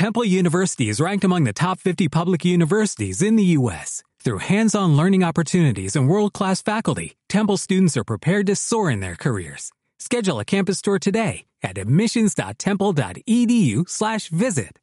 Temple University is ranked among the top 50 public universities in the U.S. Through hands-on learning opportunities and world-class faculty, Temple students are prepared to soar in their careers. Schedule a campus tour today at admissions.temple.edu/visit.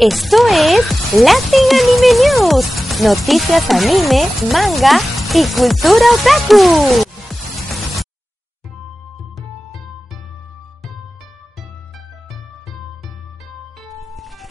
Esto es Latin Anime News, noticias anime, manga y cultura otaku.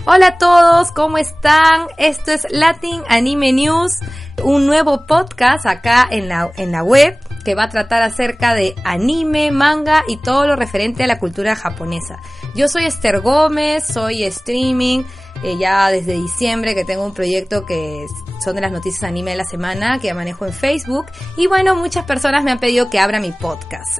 Hola a todos, ¿cómo están? Esto es Latin Anime News, un nuevo podcast acá en la, en la web que va a tratar acerca de anime, manga y todo lo referente a la cultura japonesa. Yo soy Esther Gómez, soy streaming, eh, ya desde diciembre que tengo un proyecto que son de las noticias anime de la semana que manejo en Facebook y bueno, muchas personas me han pedido que abra mi podcast.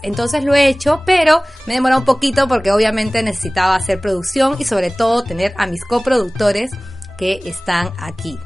Entonces lo he hecho, pero me demora un poquito porque obviamente necesitaba hacer producción y sobre todo tener a mis coproductores que están aquí.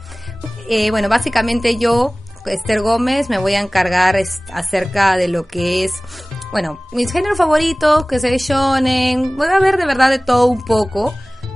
Eh, bueno, básicamente yo Esther Gómez, me voy a encargar acerca de lo que es, bueno, mis géneros favoritos, que se shonen, voy a ver de verdad de todo un poco,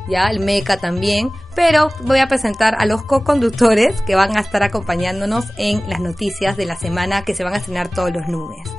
ya, el mecha también, pero voy a presentar a los co-conductores que van a estar acompañándonos en las noticias de la semana que se van a estrenar todos los lunes.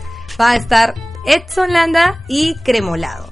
Va a estar Edson Landa y Cremolado.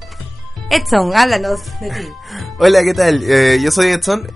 Edson, háblanos de ti. Hola, ¿qué tal? Eh, yo soy Edson.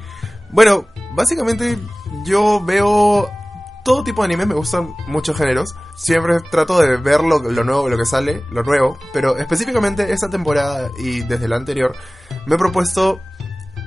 Bueno, básicamente yo veo todo tipo de anime, me gustan muchos géneros. Siempre trato de ver lo, nuevo, lo que sale, lo nuevo. Pero específicamente esta temporada y desde la anterior, me he propuesto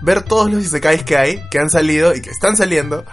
ver todos los isekais que hay, que han salido y que están saliendo,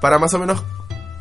para más o menos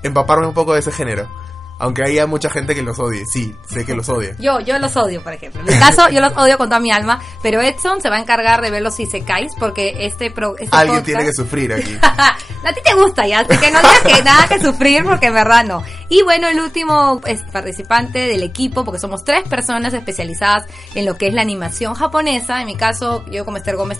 empaparme un poco de ese género. Aunque haya mucha gente que los odie, sí, sé que los odia. Yo, yo los odio, por ejemplo. En mi caso, yo los odio con toda mi alma, pero Edson se va a encargar de ver los isekais porque este, pro, este Alguien tiene que sufrir aquí. a ti te gusta ya, así que no digas que nada que sufrir porque en verdad no. Y bueno, el último es participante del equipo, porque somos tres personas especializadas en lo que es la animación japonesa. En mi caso, yo como Esther Gómez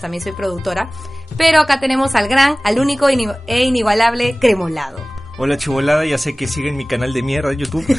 también soy productora. Pero acá tenemos al gran, al único e inigualable Cremolado. Hola chivolada, ya sé que siguen mi canal de mierda de YouTube.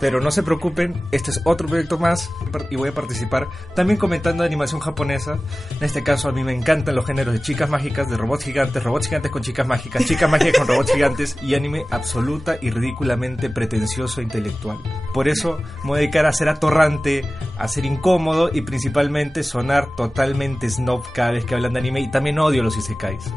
Pero no se preocupen, este es otro proyecto más y voy a participar también comentando animación japonesa. En este caso a mí me encantan los géneros de chicas mágicas, de robots gigantes, robots gigantes con chicas mágicas, chicas mágicas con robots gigantes y anime absoluta y ridículamente pretencioso e intelectual. Por eso me voy a dedicar a ser atorrante, a ser incómodo y principalmente sonar totalmente snob cada vez que hablan de anime y también odio los isekais.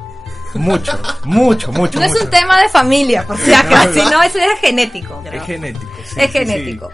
Mucho, mucho, mucho. No es un tema de familia, por si acaso, sino eso es genético. Es genético. es genético.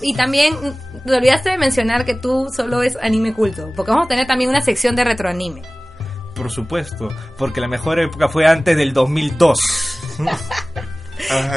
Y también te olvidaste de mencionar que tú solo es anime culto, porque vamos a tener también una sección de retroanime. Por supuesto, porque la mejor época fue antes del 2002.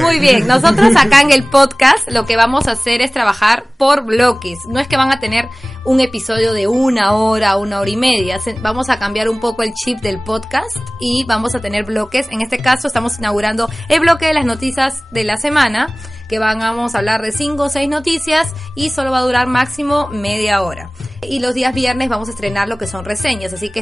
Muy bien, nosotros acá en el podcast lo que vamos a hacer es trabajar por bloques. No es que van a tener un episodio de una hora, una hora y media. Vamos a cambiar un poco el chip del podcast y vamos a tener bloques. En este caso estamos inaugurando el bloque de las noticias de la semana que vamos a hablar de 5 o 6 noticias y solo va a durar máximo media hora. Y los días viernes vamos a estrenar lo que son reseñas, así que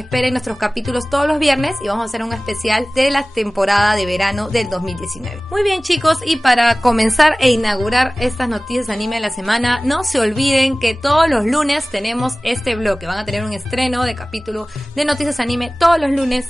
esperen nuestros capítulos todos los viernes y vamos a hacer un especial de la temporada de verano del 2019. Muy bien chicos, y para comenzar e inaugurar estas noticias de anime de la semana, no se olviden que todos los lunes tenemos este bloque, van a tener un estreno de capítulo de noticias anime todos los lunes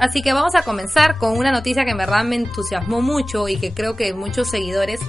Así que vamos a comenzar con una noticia que en verdad me entusiasmó mucho y que creo que muchos seguidores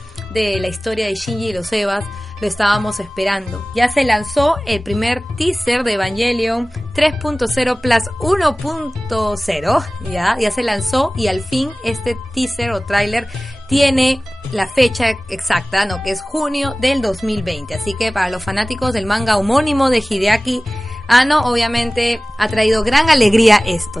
de la historia de Shinji y los Evas lo estábamos esperando. Ya se lanzó el primer teaser de Evangelion 3.0 plus 1.0, ya, ya se lanzó y al fin este teaser o tráiler tiene la fecha exacta, ¿no? que es junio del 2020. Así que para los fanáticos del manga homónimo de Hideaki Ano, obviamente ha traído gran alegría esto.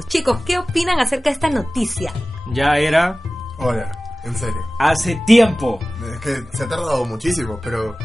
Chicos, ¿qué opinan acerca de esta noticia? Ya era. Hola. En serio. Hace tiempo. Es que se ha tardado muchísimo, pero.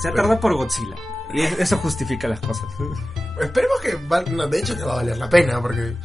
Se ha tardado por Godzilla. Y eso justifica las cosas. Esperemos que. de hecho, que va a valer la pena, porque.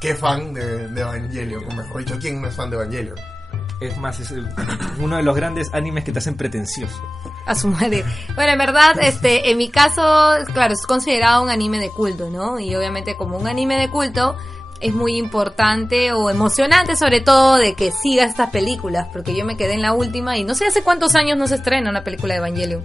¿Qué fan de, de Evangelion? O mejor dicho, ¿quién no es fan de Evangelion? Es más, es uno de los grandes animes que te hacen pretencioso. A su madre. Bueno, en verdad, este, en mi caso, claro, es considerado un anime de culto, ¿no? Y obviamente como un anime de culto, es muy importante o emocionante sobre todo de que sigas estas películas, porque yo me quedé en la última y no sé hace cuántos años no se estrena una película de Evangelion.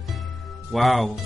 Wow,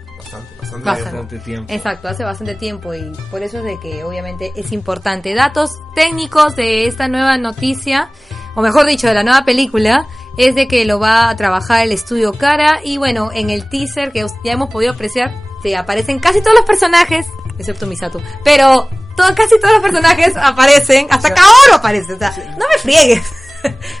bastante, bastante. Bastante. tiempo. Bastante tiempo. Exacto, hace bastante tiempo y por eso es de que obviamente es importante. Datos técnicos de esta nueva noticia, o mejor dicho, de la nueva película, es de que lo va a trabajar el estudio Cara y bueno, en el teaser que ya hemos podido apreciar, se aparecen casi todos los personajes, excepto Misato, pero todo, casi todos los personajes aparecen, hasta Kaoru aparece, o sea, no me friegues.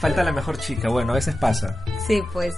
Falta la mejor chica, bueno, a veces pasa. sí, pues.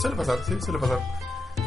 Suele pasar, sí, suele pasar.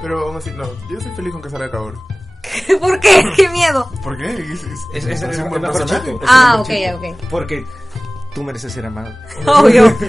Pero aún así, no, yo soy feliz con que salga Kaoru. ¿Por qué? ¡Qué miedo! ¿Por qué? Es, Es, es, es un buen personaje. Ah, ok, chico. ok. Porque tú mereces ser amado. Obvio.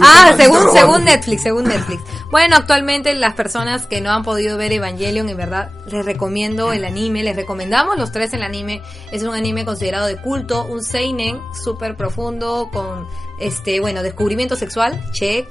Ah, según, según Netflix, según Netflix. Bueno, actualmente las personas que no han podido ver Evangelion, en verdad, les recomiendo el anime, les recomendamos los tres el anime. Es un anime considerado de culto, un seinen súper profundo con, este, bueno, descubrimiento sexual, check.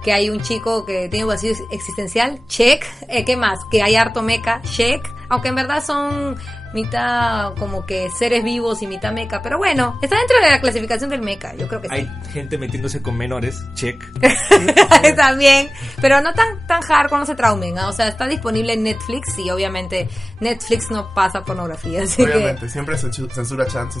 Que hay un chico que tiene un vacío existencial, check. Eh, ¿Qué más? Que hay harto mecha, check. Aunque en verdad son mitad como que seres vivos y mitad mecha. Pero bueno, está dentro de la clasificación del mecha, yo creo que sí. Hay gente metiéndose con menores, check. también, pero no tan tan hardcore, no se traumen, ¿ah? o sea, está disponible en Netflix y obviamente Netflix no pasa pornografía, así Obviamente, que siempre censu- censura chance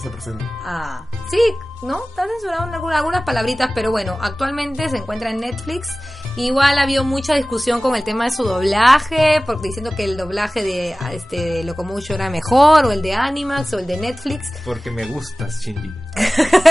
se presenta. ah, sí, ¿no? Está censurado en algunas, palabritas, pero bueno, actualmente se encuentra en Netflix. Igual ha habido mucha discusión con el tema de su doblaje, porque diciendo que el doblaje de este de Locomotion era mejor, o el de Animax, o el de Netflix. Porque me gustas, Shinji.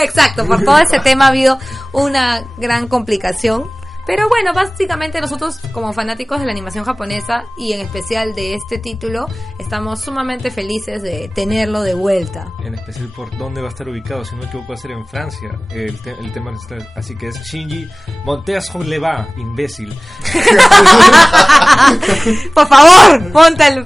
Exacto, por todo ese tema ha habido una gran complicación. Pero bueno, básicamente nosotros como fanáticos de la animación japonesa y en especial de este título, estamos sumamente felices de tenerlo de vuelta. En especial por dónde va a estar ubicado. Si no me equivoco, va a ser en Francia. El, te- el tema está- Así que es Shinji Monteas le va, imbécil. Por favor, ponte el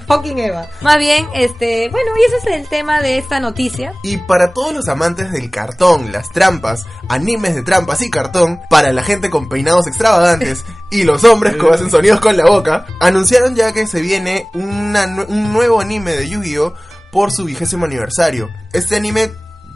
fucking Eva. Más bien, este, bueno, y ese es el tema de esta noticia. Y para todos los amantes del cartón, las trampas, animes de trampas y cartón, para la gente con peinados extravagantes y los hombres que hacen sonidos con la boca, anunciaron ya que se viene una un nuevo anime de Yu-Gi-Oh! por su vigésimo aniversario. Este anime,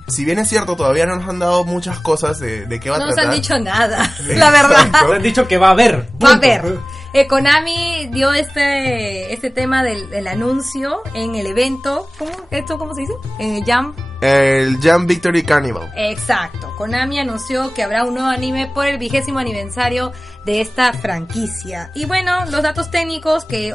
si bien es cierto, todavía no nos han dado muchas cosas de, de qué va No a nos tratar. han dicho nada, la verdad. Te han dicho que va a haber. Va a punto. ver. Eh, Konami dio este este tema del, del anuncio en el evento. ¿Cómo? ¿Esto cómo se dice? En el Jam. El Jam Victory Carnival. Exacto. Konami anunció que habrá un nuevo anime por el vigésimo aniversario de esta franquicia. Y bueno, los datos técnicos, que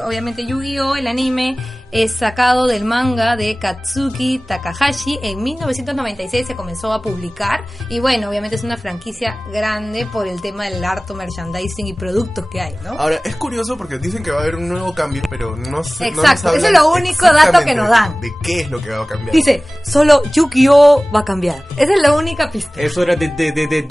obviamente Yu-Gi-Oh! el anime es sacado del manga de Katsuki Takahashi. En 1996 se comenzó a publicar. Y bueno, obviamente es una franquicia grande por el tema del harto merchandising y productos que hay, ¿no? Ahora, es curioso porque dicen que va a haber un nuevo cambio, pero no sé. no Exacto, nos eso es lo único dato que nos dan. De qué es lo que va a cambiar. Dice, solo Yu-Gi-Oh va a cambiar. Esa es la única pista. Eso era de, de, de, de,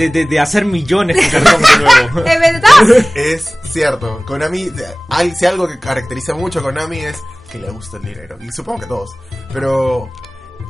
de, de hacer millones de cartón de nuevo. ¿Es verdad? Es cierto, Konami, hay- si algo que caracteriza mucho a Konami es que le gusta el dinero. Y supongo que todos. Pero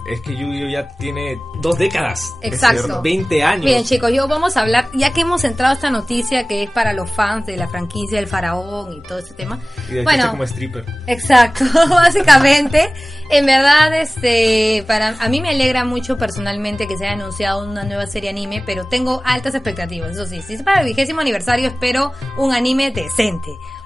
Es que Yu-Gi-Oh ya tiene dos décadas. Exacto. cierto. 20 años. Bien, chicos, yo vamos a hablar, ya que hemos entrado a esta noticia que es para los fans de la franquicia del faraón y todo ese tema. Y de Bueno, como stripper. Exacto, básicamente, en verdad, este, para a mí me alegra mucho personalmente que se haya anunciado una nueva serie anime, pero tengo altas expectativas, eso sí, si es para el vigésimo aniversario espero un anime decente,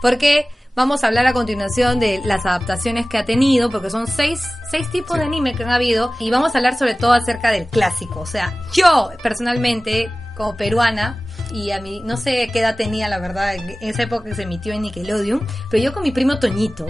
porque vamos a hablar a continuación de las adaptaciones que ha tenido, porque son seis, seis tipos de anime que han habido, y vamos a hablar sobre todo acerca del clásico, o sea, yo personalmente, como peruana, y a mí, no sé qué edad tenía, la verdad, en esa época que se emitió en Nickelodeon, pero yo con mi primo Toñito,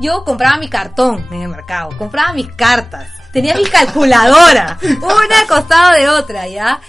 yo compraba mi cartón en el mercado, compraba mis cartas, tenía mi calculadora, una al costado de otra, ¿ya?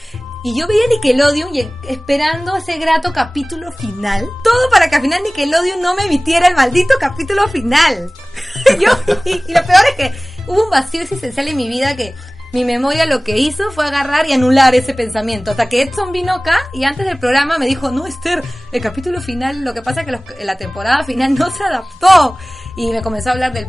Y yo veía Nickelodeon y esperando ese grato capítulo final. Todo para que al final Nickelodeon no me emitiera el maldito capítulo final. yo, y, y lo peor es que hubo un vacío existencial en mi vida que mi memoria lo que hizo fue agarrar y anular ese pensamiento. Hasta que Edson vino acá y antes del programa me dijo, no Esther, el capítulo final, lo que pasa es que los- la temporada final no se adaptó. Y me comenzó a hablar del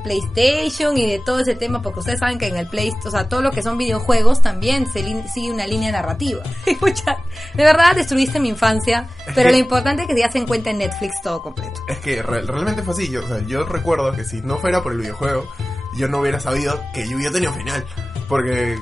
PlayStation y de todo ese tema, porque ustedes saben que en el PlayStation, o sea, todo lo que son videojuegos también se sigue una línea narrativa. De verdad destruiste mi infancia, pero lo importante es que ya se encuentra en Netflix todo completo. es que re- realmente fue así. Yo, o sea, yo recuerdo que si no fuera por el videojuego, yo no hubiera sabido que Yu-Gi-Oh tenía un final. Porque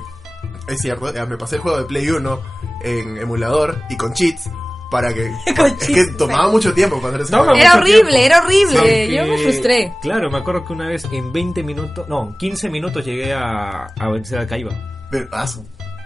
es cierto, ya me pasé el juego de Play 1 en emulador y con cheats. para que... Es que tomaba mucho tiempo para hacer ese juego. Era horrible, tiempo. era horrible. Yo me frustré. Claro, me acuerdo que una vez en 20 minutos, no, 15 minutos llegué a, a vencer a Kaiba. Pero, ah,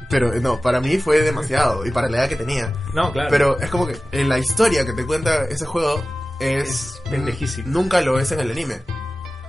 pero, no, para mí fue demasiado, y para la edad que tenía. No, claro. Pero es como que en la historia que te cuenta ese juego es... Es pendejísimo. Nunca lo ves en el anime.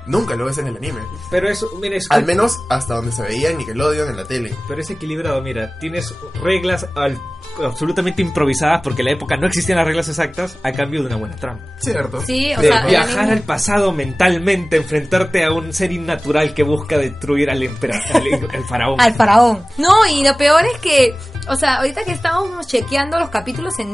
Nunca lo ves en el anime. Pero eso, mira, es Al menos hasta donde se veía en Nickelodeon en la tele. Pero es equilibrado, mira, tienes reglas al- absolutamente improvisadas porque en la época no existían las reglas exactas a cambio de una buena trama. Cierto. Sí, o de sea, viajar anime- al pasado mentalmente, enfrentarte a un ser innatural que busca destruir al, empera- al, al faraón. al faraón. No, y lo peor es que, o sea, ahorita que estábamos chequeando los capítulos en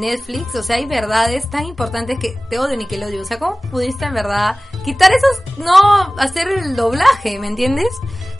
Netflix, o sea, hay verdades tan importantes que te odio Nickelodeon. O sea, ¿cómo pudiste en verdad quitar esos, no hacer el doblaje, ¿me entiendes?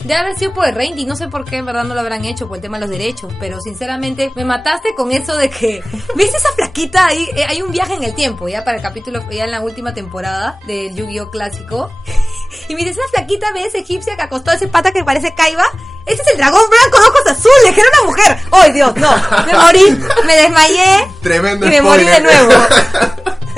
De haber sido por el rating, no sé por qué en verdad no lo habrán hecho por el tema de los derechos, pero sinceramente me mataste con eso de que, ¿viste esa flaquita ahí? Eh, hay un viaje en el tiempo, ya para el capítulo, ya en la última temporada del Yu-Gi-Oh! clásico. Y me dice, esa flaquita ves egipcia que acostó a ese pata que parece Kaiba. Ese es el dragón blanco de ojos azules, que era una mujer. ¡Ay, Dios! No, me morí, me desmayé Tremendo y me morí de nuevo.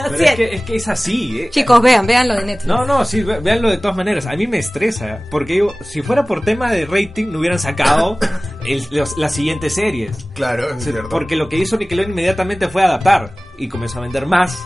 Pero es que, es que es así, ¿eh? Chicos, vean, vean lo de Netflix. No, no, sí, ve- véanlo de todas maneras. A mí me estresa, porque digo, si fuera por tema de rating, no hubieran sacado el- los- las siguientes series. Claro, es Sí, cierto. Porque lo que hizo Nickelodeon inmediatamente fue adaptar y comenzó a vender más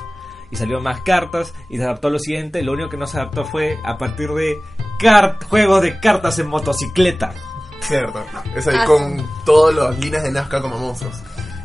y salieron más cartas y se adaptó a lo siguiente. Lo único que no se adaptó fue a partir de juegos de cartas en motocicleta. Cierto. Es ahí Ah, con todas las líneas de Nazca como monstruos.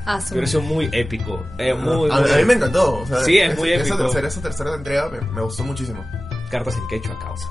Ah, Pero eso es muy épico. eh, muy, a, a mí me encantó. o sea, Sí, es muy esa épico. tercera, esa tercera entrega me, me gustó muchísimo. Cartas en quechua causa.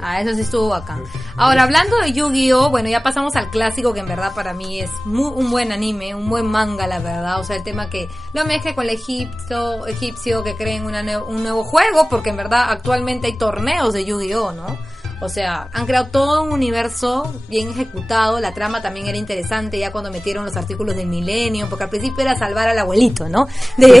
Ah, eso sí estuvo bacán. Ahora, hablando de Yu-Gi-Oh, bueno, ya pasamos al clásico que en verdad para mí es mu- un buen anime, un buen manga, la verdad. O sea, el tema que lo mezcle con el egipcio, egipcio que creen una un nuevo juego, porque en verdad actualmente hay torneos de Yu-Gi-Oh, ¿no? O sea, han creado todo un universo bien ejecutado. La trama también era interesante ya cuando metieron los artículos del milenio, porque al principio era salvar al abuelito, ¿no? De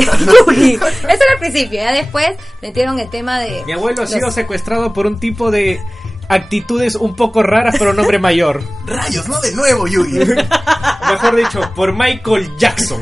Yugi. Eso era al principio. Ya después metieron el tema de. Mi abuelo ha los- sido secuestrado por un tipo de actitudes un poco raras, pero un hombre mayor. ¡Rayos! ¡No de nuevo, Yugi! Mejor dicho, por Michael Jackson.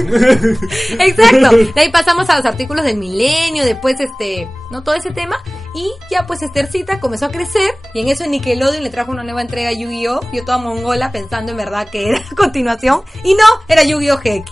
Exacto. De ahí pasamos a los artículos del milenio, después este, no todo ese tema. Y ya pues Esthercita comenzó a crecer y en eso Nickelodeon le trajo una nueva entrega a Yu-Gi-Oh! Yo toda mongola pensando en verdad que era a continuación. Y no, era Yu-Gi-Oh! GX.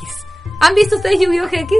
¿Han visto ustedes Yu-Gi-Oh! GX?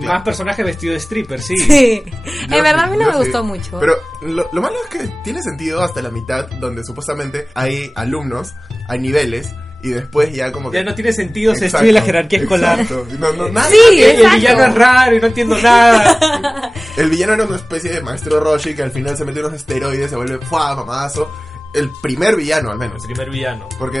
Más personaje vestido de stripper, sí. Sí. Yo en verdad a sí, mí no me sí. gustó mucho. Pero lo, lo malo es que tiene sentido hasta la mitad, donde supuestamente hay alumnos, hay niveles, y después ya como que... Ya no tiene sentido, se destruye la jerarquía escolar. exacto. No, no, nada. Sí, El, el villano es raro y no entiendo nada. El villano era una especie de maestro Roshi que al final se mete unos esteroides, se vuelve ¡fua! mamazo. El primer villano, al menos. Primer villano. Porque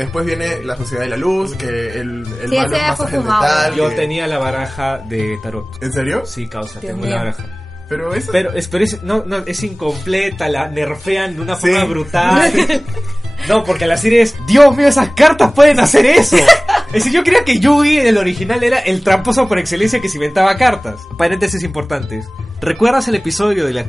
después viene la Sociedad de la Luz, que el, el Sí, malo es más Yo que- tenía la baraja de tarot. ¿En serio? Sí, causa, Dios tengo mío. la baraja. Pero eso... Pero, es, pero es, no, no, es incompleta, la nerfean de una Sí. forma brutal. No, porque la serie es, Dios mío, esas cartas pueden hacer eso. Es decir, yo creía que Yugi en el original era el tramposo por excelencia que se inventaba cartas. Paréntesis importantes. ¿Recuerdas el episodio de la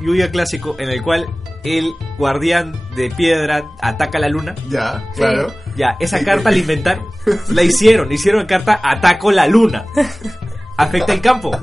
Yu-Gi-Oh clásico en el cual el guardián de piedra ataca a la luna? Ya, claro. Ya, esa carta la inventaron. La hicieron, hicieron carta Ataco la luna. Afecta el campo.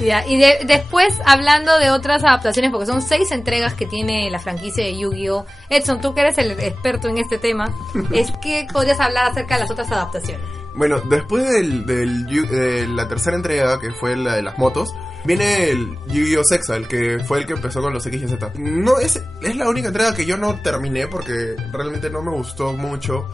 Ya, y de- después, hablando de otras adaptaciones, porque son seis entregas que tiene la franquicia de Yu-Gi-Oh! Edson, tú que eres el experto en este tema, es que podrías hablar acerca de las otras adaptaciones. Bueno, después del, del Yu- de la tercera entrega, que fue la de las motos, viene el Yu-Gi-Oh! Sexal, que fue el que empezó con los X y Z. No, es, es la única entrega que yo no terminé porque realmente no me gustó mucho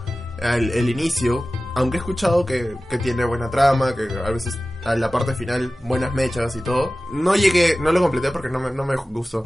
el, el inicio. Aunque he escuchado que, que tiene buena trama, que a veces a la parte final buenas mechas y todo. No llegué, no lo completé porque no me, no me gustó.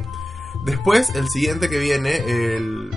Después, el siguiente que viene, el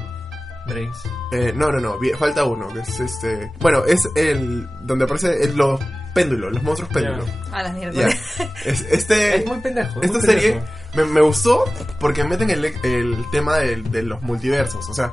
Brains. eh, no, no, no, falta uno, que es este... Bueno, es el... donde aparece el- los péndulos, los monstruos péndulos. A las mierdas. Este... Es muy pendejo. es esta muy serie pendejo. me, me gustó porque meten el, el tema de, de los multiversos. O sea,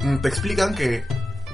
mm, te explican que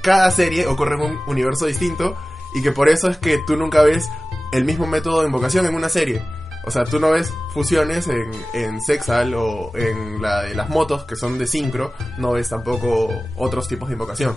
cada serie ocurre en un universo distinto y que por eso es que tú nunca ves el mismo método de invocación en una serie. O sea, tú no ves fusiones en, en Sexal o en la de las motos que son de sincro, no ves tampoco otros tipos de invocación.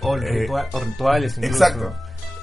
O, Eh, o rituales. incluso. Exacto.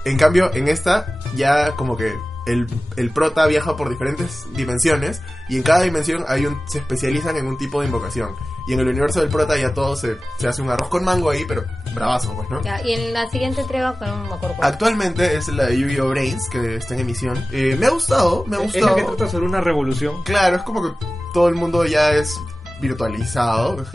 En cambio, en esta ya como que el, el prota viaja por diferentes dimensiones y en cada dimensión hay un, se especializan en un tipo de invocación. Y en el universo del prota ya todo se, se hace un arroz con mango ahí, pero bravazo, pues, ¿no? Ya, y en la siguiente entrega, no me acuerdo. Actualmente es la de Yu-Gi-Oh! Brains, que está en emisión. Eh, me ha gustado, me ha Es la gustado. que trata sobre una revolución. Claro, es como que todo el mundo ya es virtualizado,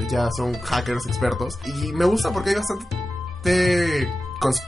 ya son hackers expertos. Y me gusta porque hay bastante.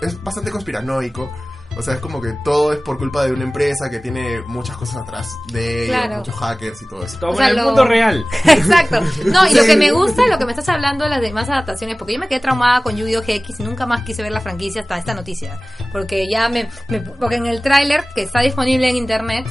es bastante conspiranoico. O sea, es como que todo es por culpa de una empresa que tiene muchas cosas atrás de ellos, Claro. muchos hackers y todo eso. Todo O sea, en el lo- mundo real. Exacto. No, y lo Sí. que me gusta, lo que me estás hablando de las demás adaptaciones, porque yo me quedé traumada con Yu-Gi-Oh! GX y nunca más quise ver la franquicia hasta esta noticia. Porque ya me, me- porque en el tráiler que está disponible en internet,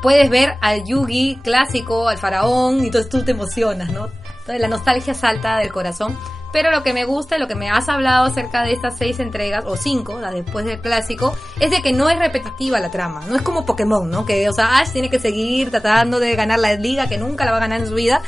puedes ver al Yugi clásico, al faraón, y entonces tú te emocionas, ¿no? Entonces la nostalgia salta del corazón. Pero lo que me gusta y lo que me has hablado acerca de estas seis entregas, o cinco, la después del clásico, es de que no es repetitiva la trama. No es como Pokémon, ¿no? Que, o sea, Ash tiene que seguir tratando de ganar la liga, que nunca la va a ganar en su vida,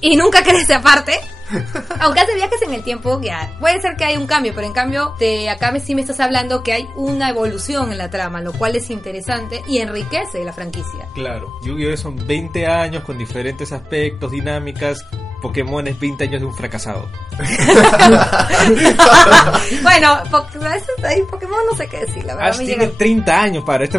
y nunca crece aparte. Aunque hace viajes en el tiempo, ya puede ser que hay un cambio, pero en cambio, de acá me, sí me estás hablando que hay una evolución en la trama, lo cual es interesante y enriquece la franquicia. Claro, Yu-Gi-Oh! son 20 años con diferentes aspectos, dinámicas. Pokémon es 20 años de un fracasado. bueno, po- a veces ahí Pokémon no sé qué decir, la verdad. Ash me tiene llega- 30 años para este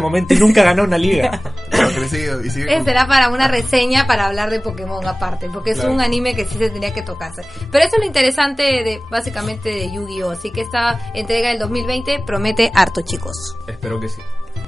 momento y nunca ganó una liga. Pero crecido y sigue Ese será para una reseña para hablar de Pokémon aparte, porque es Claro. un anime que sí se tendría que tocarse. Pero eso es lo interesante de básicamente de Yu-Gi-Oh! Así que esta entrega del 2020 promete harto, chicos. Espero que sí.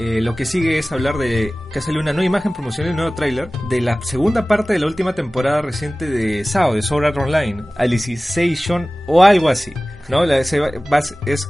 Eh, lo que sigue es hablar de que salió una nueva imagen promocional, un nuevo tráiler de la segunda parte de la última temporada reciente de SAO, de Sword Art Online, Alicization o algo así, ¿no? La, se va- va- es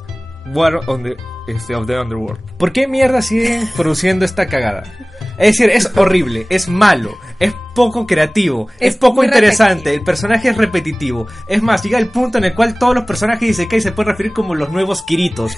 War on the, este, of the Underworld. ¿Por qué mierda siguen produciendo esta cagada? Es decir, es horrible, es malo, es poco creativo, es, Es poco interesante, repetitivo. el personaje es repetitivo. Es más, llega el punto en el cual todos los personajes de Isekai se pueden referir como los nuevos Kiritos.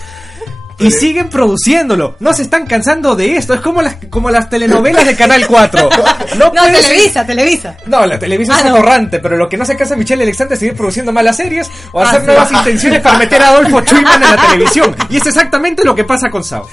Y siguen produciéndolo. No se están cansando de esto. Es como las, como las telenovelas de Canal 4. No, No, puede ser- Televisa, Televisa. No, la televisión Ah, es no. atorrante, pero lo que no se cansa Michelle Alexander es seguir produciendo malas series o Ah, hacer sí. nuevas intenciones para meter a Adolfo Chuyman en la televisión. Y es exactamente lo que pasa con Sao.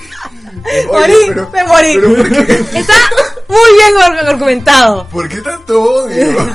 Oye, Morí, pero- me morí. Está muy bien argumentado. ¿Por qué tanto odio?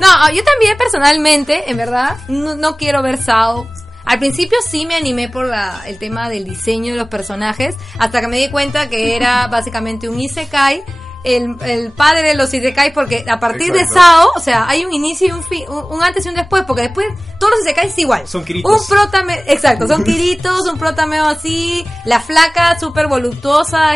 No, yo también personalmente, en verdad, no, no quiero ver Sao. Al principio sí me animé por la- el tema del diseño de los personajes, hasta que me di cuenta que era básicamente un Isekai, el, el padre de los Isekai, porque a partir de. Sao, o sea, hay un inicio y un, fin, un, un antes y un después, porque después todos los Isekai es igual. Son Kiritos. Un prota, me- exacto, son Kiritos, un prota medio así, la flaca, súper voluptuosa,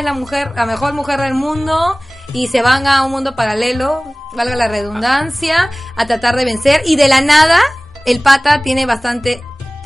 es la mujer, la mejor mujer del mundo, y se van a un mundo paralelo, valga la redundancia, a tratar de vencer, y de la nada, el pata tiene bastante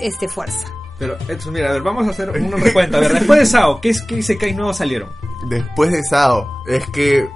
este fuerza. Pero, Edson, mira, a ver, vamos a hacer un recuento. A ver, después de Sao, ¿qué, es, qué Isekai nuevos salieron? Después de Sao, es que.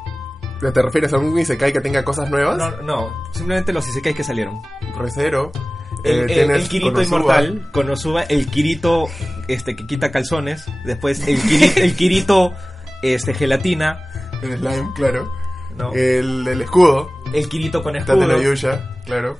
¿Te refieres a un Isekai que tenga cosas nuevas? No, no, simplemente los Isekai que salieron. Recero. El, eh, el- el Kirito Konosuba. inmortal, Konosuba, el Kirito este, que quita calzones, después el, Kiri- el Kirito este, gelatina, El slime, claro. no, El, el escudo. el Kirito con escudo. Tate no Yusha, claro.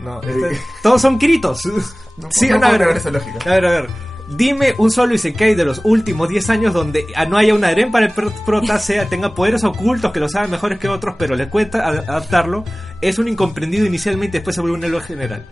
No, este- todos son Kiritos. No, sí, no a ver, negar esa lógica. a ver, a ver. Dime un solo Isekai de los últimos 10 años donde ah, no haya un harem para el pro- prota, sea, tenga poderes ocultos que lo saben mejores que otros, pero le cuesta ad- adaptarlo. Es un incomprendido inicialmente, después se vuelve un héroe general.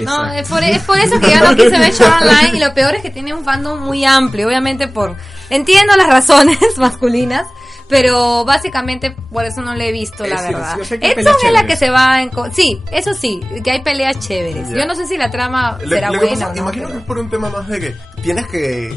No, es por, es por eso que yo no quise ver Art Online y lo peor es que tiene un fandom muy amplio, obviamente por... Entiendo las razones masculinas, pero básicamente por eso no lo he visto, la verdad. yo sé que hay Edson peleas es la que se va en... Sí, eso sí, que hay peleas chéveres. Yo no sé si la trama será buena pasa, o no. imagino pero- que es por un tema más de que tienes que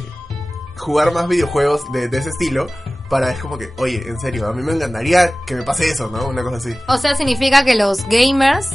jugar más videojuegos de, de ese estilo para es como que, oye, en serio, a mí me encantaría que me pase eso, ¿no? Una cosa así. O sea, significa que los gamers...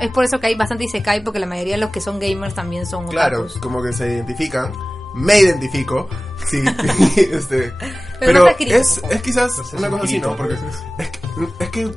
Es por eso que hay bastante Isekai, porque la mayoría de los que son gamers también son Claro, como que se identifican. Me identifico. Sí, este, Pero es, es quizás No seas una un cosa así, ¿no? Porque pues. es que, es que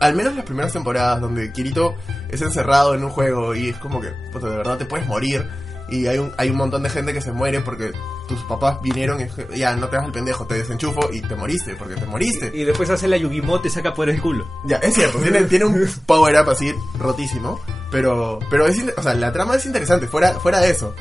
al menos las primeras temporadas donde Kirito es encerrado en un juego y es como que, puta, de verdad te puedes morir y hay un, hay un montón de gente que se muere porque tus papás vinieron y ya no te das el pendejo, te desenchufo y te moriste, porque te moriste. Y después hace la Yugimoto y saca poderes del culo. Ya, es cierto, tiene, tiene un power up así rotísimo, pero, pero es, in- o sea, la trama es interesante, fuera, fuera de eso.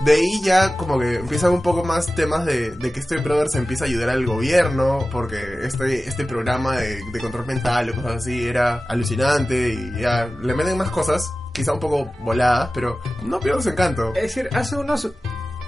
De ahí ya como que empiezan un poco más temas de, de que este brother se empieza a ayudar al gobierno, porque este, este programa de, de control mental o cosas así era alucinante y ya le meten más cosas, quizá un poco voladas, pero no pierdo su encanto. Es decir, hace unos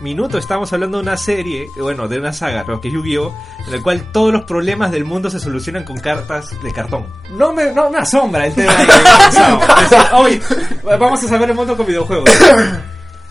minutos estábamos hablando de una serie, bueno, de una saga, pero que es Yu-Gi-Oh, en la cual todos los problemas del mundo se solucionan con cartas de cartón. No me, no me asombra el tema de Es decir, hoy vamos a saber el mundo con videojuegos.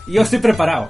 Yo estoy preparado.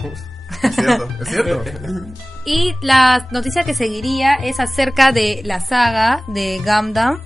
Es cierto, es cierto. Y la noticia que seguiría es acerca de la saga de Gundam,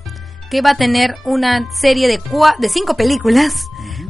que va a tener una serie de, cua- de cinco películas,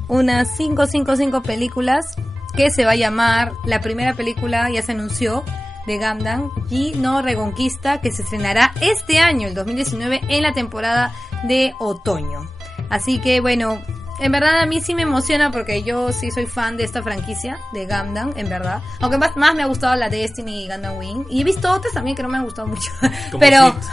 unas cinco, cinco, cinco películas, que se va a llamar, la primera película ya se anunció, de Gundam, y no Reconquista, que se estrenará este año, el 2019, en la temporada de otoño. Así que bueno, en verdad a mí sí me emociona porque yo sí soy fan de esta franquicia de Gundam, en verdad. Aunque más, más me ha gustado la Destiny y Gundam Wing. Y he visto otras también que no me han gustado mucho. Como Pero...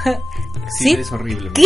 Sí, es horrible. ¿Qué?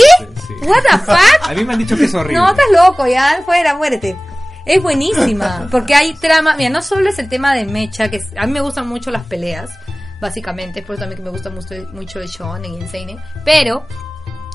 sí. What the fuck? A mí me han dicho que es horrible. No, estás loco, ya, fuera, muérete. Es buenísima, porque hay trama, mira, no solo es el tema de mecha, que es- a mí me gustan mucho las peleas, básicamente, es por eso también que me gusta mucho, mucho el shonen y el seinen, pero,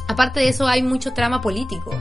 aparte de eso, hay mucho trama político.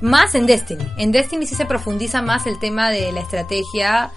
Más en Destiny. En Destiny sí se profundiza más el tema de la estrategia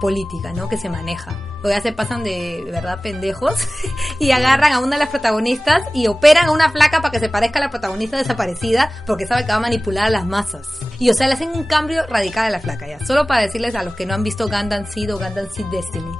política, ¿no? Que se maneja. O ya se pasan de, verdad pendejos y agarran a una de las protagonistas y operan a una placa para que se parezca a la protagonista desaparecida porque sabe que va a manipular a las masas. Y o sea, le hacen un cambio radical a la placa ya. Solo para decirles a los que no han visto Gundam Seed o Gundam Seed Destiny.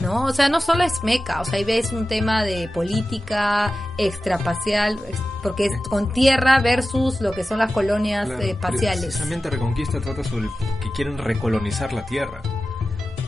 ¿No? O sea, no solo es mecha, o sea, ahí ves un tema de política extrapacial, ex- porque es con tierra versus lo que son las colonias Claro, eh, espaciales. Precisamente Reconquista trata sobre que quieren recolonizar la Tierra.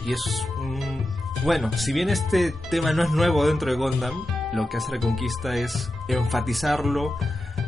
Y es un... Bueno, si bien este tema no es nuevo dentro de Gundam, lo que hace Reconquista es enfatizarlo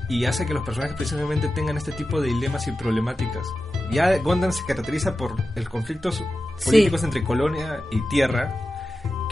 y hace que los personajes precisamente tengan este tipo de dilemas y problemáticas. Ya Gundam se caracteriza por el conflictos Sí. políticos entre colonia y tierra,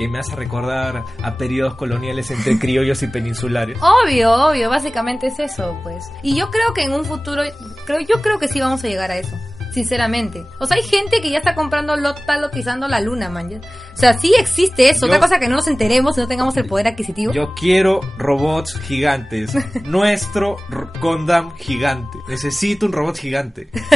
que me hace recordar a periodos coloniales entre criollos y peninsulares. Obvio, obvio, básicamente es eso, pues. Y yo creo que en un futuro, creo, yo creo que sí vamos a llegar a eso, sinceramente. O sea, hay gente que ya está comprando, lot, está lotizando la luna, man. O sea, sí existe eso. Yo- Otra cosa que no nos enteremos y no tengamos el poder adquisitivo. Yo quiero robots gigantes. Nuestro Gundam gigante. Necesito un robot gigante.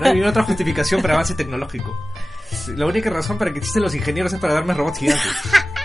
No hay ninguna otra justificación para avance tecnológico. La única razón para que existen los ingenieros es para darme robots gigantes.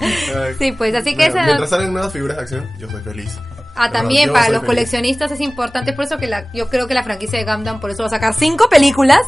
Sí, pues, así que bueno, esa... Mientras salen nuevas figuras de acción, yo soy feliz. Ah, Perdón, también para los feliz. coleccionistas es importante, por eso que la, yo creo que la franquicia de Gundam por eso va a sacar cinco películas,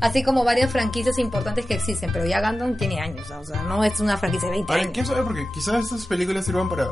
así como varias franquicias importantes que existen, pero ya Gundam tiene años, o sea, no es una franquicia de 20 Ay, años. ¿Quién sabe? Porque quizás estas películas sirvan para.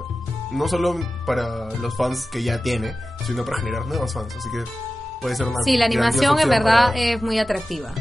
No solo para los fans que ya tiene, sino para generar nuevos fans. Así que puede ser una. Sí, la animación en verdad para- es muy atractiva.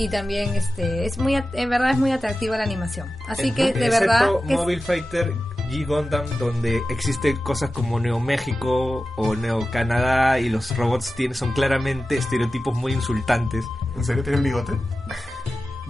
Y también este es muy en verdad es muy atractiva la animación. Así que de Excepto verdad que es- Mobile Fighter G Gundam, donde existen cosas como Neo México o Neo Canadá y los robots tienen, son claramente estereotipos muy insultantes. ¿En serio tienen bigote?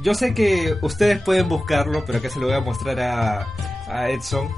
Yo sé que ustedes pueden buscarlo, pero acá se lo voy a mostrar a, a Edson.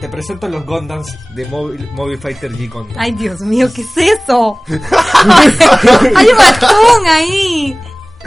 Te presento los Gundams de Mobile, Mobile Fighter G Gundam. Ay, Dios mío, ¿qué es eso? Hay un ahí.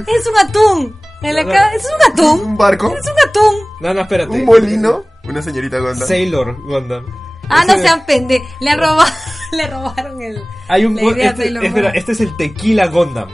Es un atún. En la ca- Es un atún. ¿Un barco? Es un atún. No, no, espérate. ¿Un molino? Una señorita Gonda. Sailor Gundam. Ah, no Ese- sean pende. Le han robado, le robaron el. Hay un la idea a este, Sailor espera, este es el Tequila Gundam.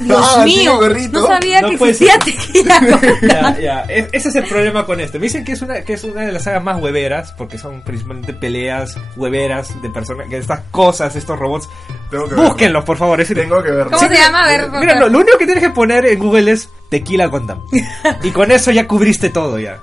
Dios Ah, mío, tiene gorrito. no sabía No que existía ser. tequila. ya, ya. Es- ese es el problema con este. Me dicen que es una que es una de las sagas más hueveras porque son principalmente peleas hueveras de personas que estas cosas, estos robots. Tengo que verlo. Búsquenlos, por favor. Es Tengo que verlo. ¿Cómo se llama? A ver, por Mira, favor. lo, único que tienes que poner en Google es Tequila Gundam. Y con eso ya cubriste todo ya.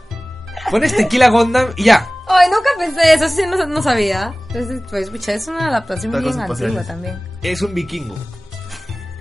Pones Tequila Gundam y ya. Ay, nunca pensé eso, sí, no, no sabía. Entonces, pues, pucha, es una adaptación bien antigua también. Es un vikingo.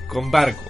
Con barco.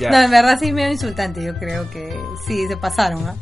Ya. No, en verdad sí medio insultante, yo creo que sí, se pasaron, ¿ah?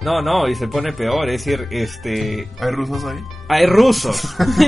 No, no, y se pone peor, es decir, este... ¿Hay rusos ahí? Hay rusos.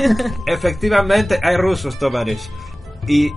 Efectivamente, hay rusos, Tomares. Y...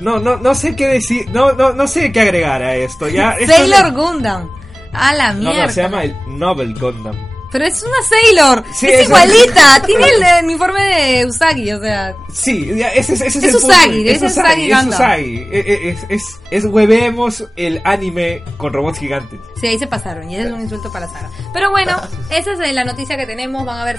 No, no, no sé qué decir, no, no, no sé qué agregar a esto. Ya, esto Sailor no- Gundam. A la No, mierda. no, se llama el Nobel Gundam. Pero es una Sailor. Sí, es es- igualita. Tiene el, el uniforme de Usagi, o sea. Sí, ese, ese es, Es el. Usagi, es Usagi es. Usagi. Eh, eh, Es, es, es, huevemos el anime con robots gigantes. Sí, ahí se pasaron y ese es un insulto para la saga. Pero bueno, esa es la noticia que tenemos. Van a haber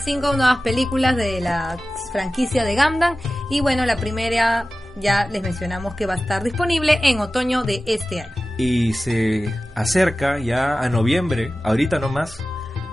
cinco nuevas películas de la franquicia de Gundam. Y bueno, la primera ya les mencionamos que va a estar disponible en otoño de este año. Y se acerca ya a noviembre, ahorita nomás,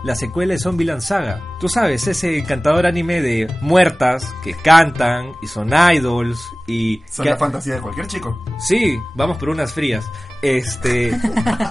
la secuela de Zombieland Saga. Tú sabes, ese encantador anime de muertas que cantan y son idols y... Son que- la fantasía de cualquier chico. Sí, vamos por unas frías. Este.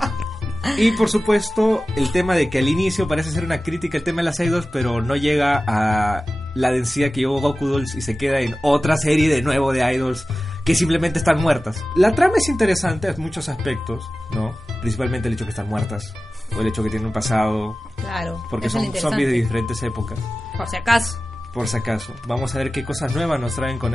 y por supuesto, el tema de que al inicio parece ser una crítica al tema de las idols, pero no llega a la densidad que llevó Goku Dolls y se queda en otra serie de nuevo de idols que simplemente están muertas. La trama es interesante en muchos aspectos, ¿no? Principalmente el hecho que están muertas, o el hecho que tienen un pasado, Claro. porque son zombies de diferentes épocas Por si acaso. por si acaso. Vamos a ver qué cosas nuevas nos traen con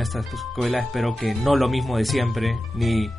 esta escuela. Espero que no lo mismo de siempre, ni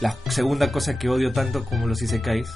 la segunda cosa que odio tanto como los isekais,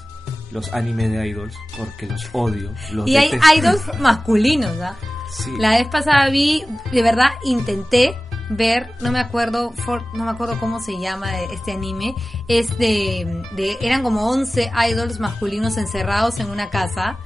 los animes de idols, porque los odio. Los Y hay detesto. idols masculinos, ¿ah? Sí. La vez pasada vi, de verdad intenté ver, no me acuerdo, for- no me acuerdo cómo se llama este anime, es de, de- eran como 11 idols masculinos encerrados en una casa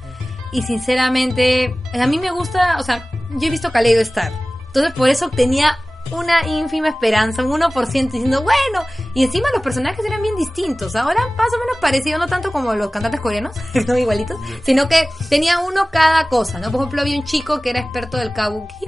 y sinceramente a mí me gusta, o sea, yo he visto Kaleido Star, entonces por eso tenía una ínfima esperanza, un 1% diciendo, bueno, y encima los personajes eran bien distintos, ahora más o menos parecidos, no tanto como los cantantes coreanos, no igualitos, sino que tenía uno cada cosa, ¿no? Por ejemplo, había un chico que era experto del kabuki,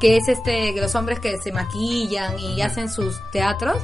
que es este, que los hombres que se maquillan y hacen sus teatros,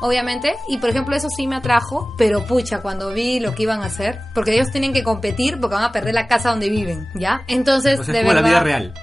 obviamente, y por ejemplo eso sí me atrajo, pero pucha, cuando vi lo que iban a hacer, porque ellos tienen que competir porque van a perder la casa donde viven, ¿ya? Entonces, O sea, de es como la vida real.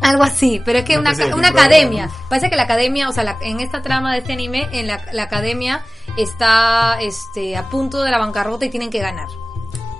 algo así, pero es que Una una, de una academia. ¿no? Parece que la academia, o sea, la- en esta trama de este anime, en la, la academia está este, a punto de la bancarrota y tienen que ganar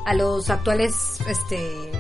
a los actuales este,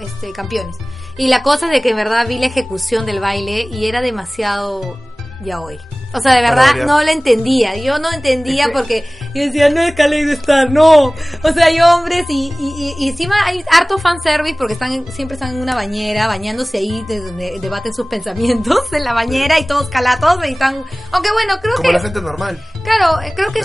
este, campeones. Y la cosa es de que en verdad vi la ejecución del baile y era demasiado ya hoy. O sea, de verdad no la entendía. Yo no entendía porque yo decía, no es Kaleido Star, no. O sea, hay hombres y, y, y- y encima hay harto fanservice porque están en- siempre están en una bañera, bañándose ahí, de donde debaten sus pensamientos en la bañera y todos calatos y están... Aunque bueno, creo Como que... la gente normal. Claro, creo que en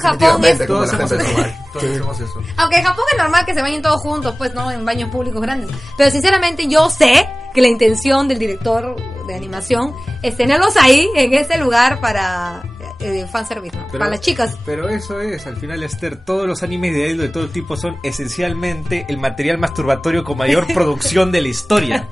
Japón es... Todos eso. normal. Todos hacemos eso. Aunque en Japón es normal que se bañen todos juntos, pues no, en baños públicos grandes. Pero sinceramente yo sé que la intención del director de animación es tenerlos ahí, en ese lugar para eh, fanservice, ¿no? Pero- para las chicas. Pero eso es, al final, Esther, todos los animes de idol de todo tipo son esencialmente el material masturbatorio con mayor producción de la historia.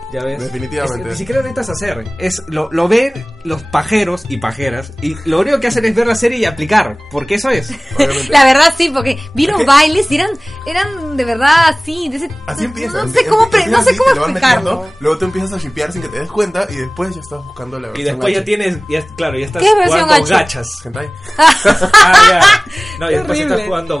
Ya ves. Definitivamente. Es que ni siquiera necesitas hacer. Es, lo, lo ven los pajeros y pajeras. Y lo único que hacen es ver la serie y aplicar. Porque eso es. Obviamente. La verdad sí, porque vi los bailes y eran, eran de verdad así, de ese, Así empieza. no sé cómo, empieza no sé así, cómo explicarlo. metiendo, luego tú empiezas a shipear sin que te des cuenta y después ya estás buscando la Y versión después ya H. tienes. Ya, claro, ya estás ¿Qué es versión jugando gacha? gachas. Hentai. Ah, ya. No, y después Horrible. estás jugando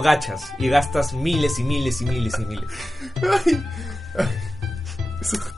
gachas. Y gastas miles y miles y miles y miles.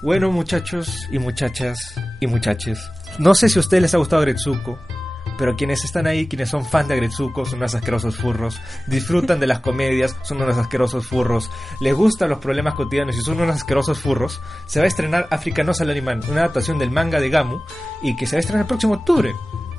Bueno, muchachos y muchachas y muchaches. No sé si a ustedes les ha gustado Gretsuko. Pero quienes están ahí, quienes son fans de Gretsuko, son unos asquerosos furros. Disfrutan de las comedias, son unos asquerosos furros. Les gustan los problemas cotidianos y son unos asquerosos furros. Se va a estrenar Africa no Salaryman, una adaptación del manga de Gamu, y que se va a estrenar el próximo octubre.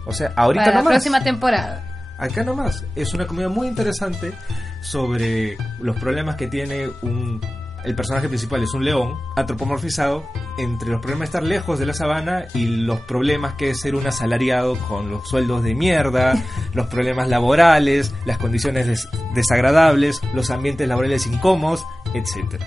O sea, ahorita Para la nomás. próxima temporada. Acá nomás. Es una comedia muy interesante sobre los problemas que tiene un. El personaje principal es un león antropomorfizado entre los problemas de estar lejos de la sabana y los problemas que es ser un asalariado con los sueldos de mierda, los problemas laborales, las condiciones des- desagradables, los ambientes laborales incómodos, etc.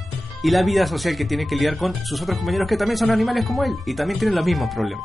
Y la vida social que tiene que lidiar con sus otros compañeros que también son animales como él y también tienen los mismos problemas.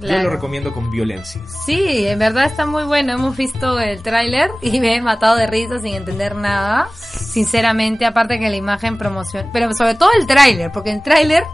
Yo lo recomiendo con violencia. Sí, en verdad está muy bueno. Hemos visto el tráiler y me he matado de risa sin entender nada. Sinceramente, aparte que la imagen promoción, pero sobre todo el tráiler, porque el tráiler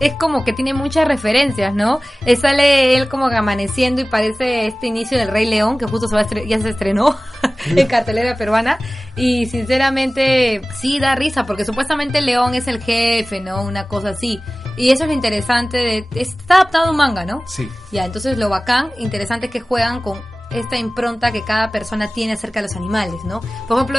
es como que tiene muchas referencias, ¿no? Eh, sale él como que amaneciendo y parece este inicio del Rey León que justo se va ya se estrenó en cartelera peruana y sinceramente sí da risa porque supuestamente el León es el jefe, ¿no? Una cosa así. Y eso es lo interesante de está adaptado a un manga, ¿no? Sí. Ya, entonces lo bacán, interesante es que juegan con esta impronta que cada persona tiene acerca de los animales, ¿no? Por ejemplo,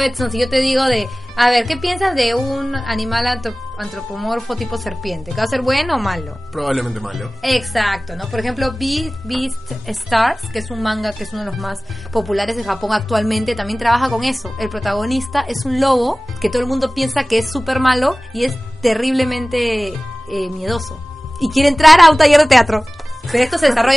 Edson, si yo te digo de, a ver, ¿qué piensas de un animal antro- antropomorfo tipo serpiente? ¿Que va a ser bueno o malo? Probablemente malo. Exacto, ¿no? Por ejemplo, Be- Beast Stars, que es un manga que es uno de los más populares de Japón actualmente, también trabaja con eso. El protagonista es un lobo que todo el mundo piensa que es súper malo y es terriblemente eh, miedoso. Y quiere entrar a un taller de teatro. Pero esto se desarrolla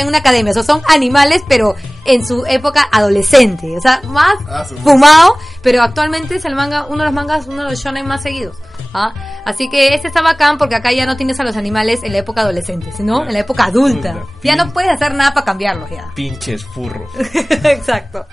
en una academia. O sea, son animales, pero en su época adolescente. O sea, más Ah, fumado, pero actualmente es el manga, uno de los mangas, uno de los shonen más seguidos. ¿ah? Así que este está bacán porque acá ya no tienes a los animales en la época adolescente, sino en la época adulta. Adulta. Ya no puedes hacer nada para cambiarlos ya. Pinches furros. Exacto.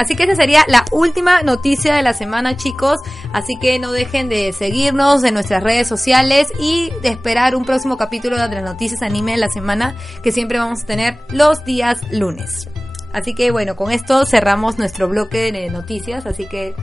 Así que esa sería la última noticia de la semana, chicos. Así que no dejen de seguirnos en nuestras redes sociales y de esperar un próximo capítulo de las noticias anime de la semana que siempre vamos a tener los días lunes. Así que bueno, con esto cerramos nuestro bloque de noticias. Así que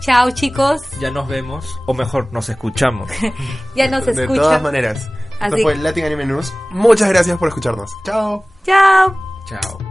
chao, chicos. Ya nos vemos, o mejor, nos escuchamos. Ya nos de todas maneras. Así- Esto fue Latin Anime News. Muchas gracias por escucharnos. Chao. Chao. Chao.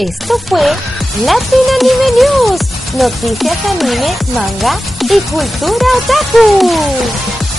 Esto fue Latin Anime News, noticias anime, manga y cultura otaku.